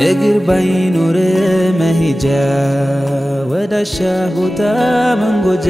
ባይኖር መሄጃ ወዳሻ ቦታ መንጎጃ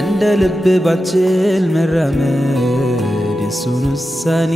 እንደ ልብ ባችል መራመድ የሱን ውሳኔ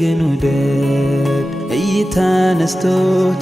ግን ውደድ። እይታ ነስቶ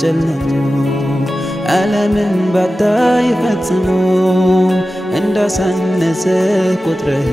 ጨልሞ ዓለምን ባታይ ፈጽሞ እንዳሳነሰ ቆጥረህ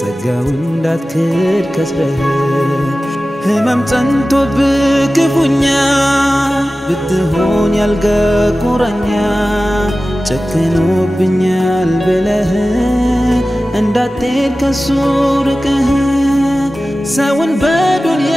ጸጋው እንዳትክድ ከስረህ ህመም ጸንቶብህ ክፉኛ ብትሆን ያልጋ ቁራኛ ጨክኖብኛል ብለህ እንዳትሄድ ከሱ ርቀህ ሰውን በዱንያ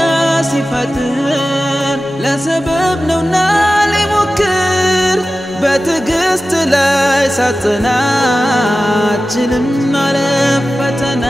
ሲፈጥር ለሰበብ ነውና ሊሞክር በትዕግሥት ላይ ሳጽና አችልም ማለፍ ፈተና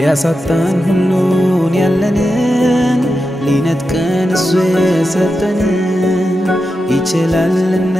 ሊያሳጣን ሁሉን ያለንን ሊነጥቀን እሱ የሰጠንን ይችላልና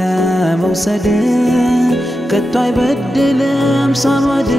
መውሰድ ከቶ አይበድልም ሳማድ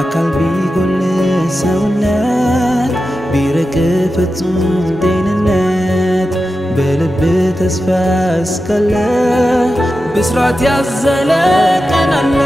አካል ቢጎል ሰውነት ቢርቅ ፍጹም ጤንነት በልብ ተስፋ እስካለ ብስራት ያዘለ ቀን አለ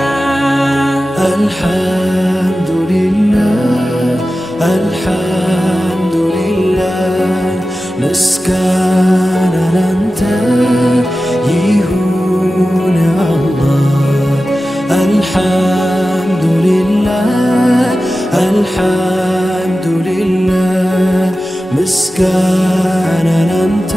አልሐምዱሊላህ ምስጋና ላንተ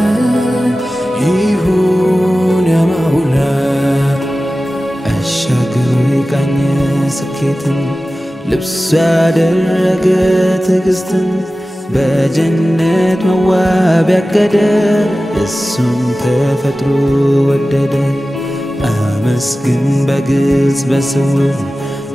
ይሁን ያማውላ አሻግሮ የቃኘ ስኬትን ልብሱ ያደረገ ትዕግስትን በጀነት መዋብ ያገደ እሱም ተፈጥሮ ወደደ። አመስግን በግልጽ በስውር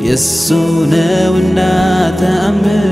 የሱነውና ተአምር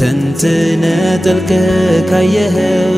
ተንትነ ጠልቀ ካየኸው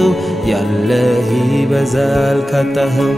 ያለህ ይበዛል ካጣኸው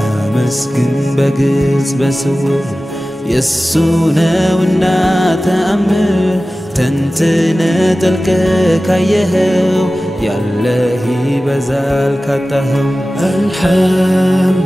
አመስግን በግልጽ በስውር የሱነውና ተአምር ተንትነ ጠልቀ ካየኸው ያለህ ይበዛል ካጣኸው አልሐምዱሊላህ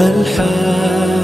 አልሐምዱሊላህ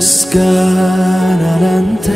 مسكان أنت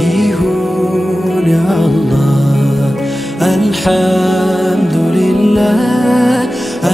يهون يا الله. الحمد لله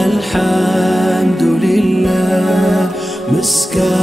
الحمد لله. مسكان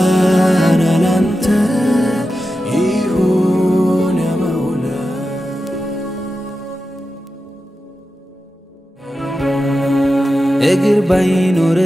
እግር ባይኖር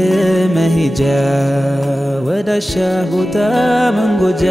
መሄጃ ወዳሻ ቦታ መንጎጃ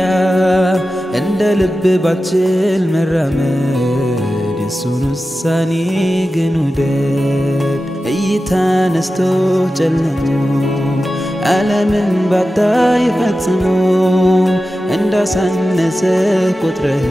እንደ ልብ ባችል መራመድ የሱን ውሳኔ ግን ውደድ። እይታ ነስቶ ጨልሞ ዓለምን ባታይ ፈጽሞ እንዳሳነሰ ቆጥረህ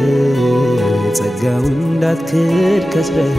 ጸጋው እንዳትክድ ከስረህ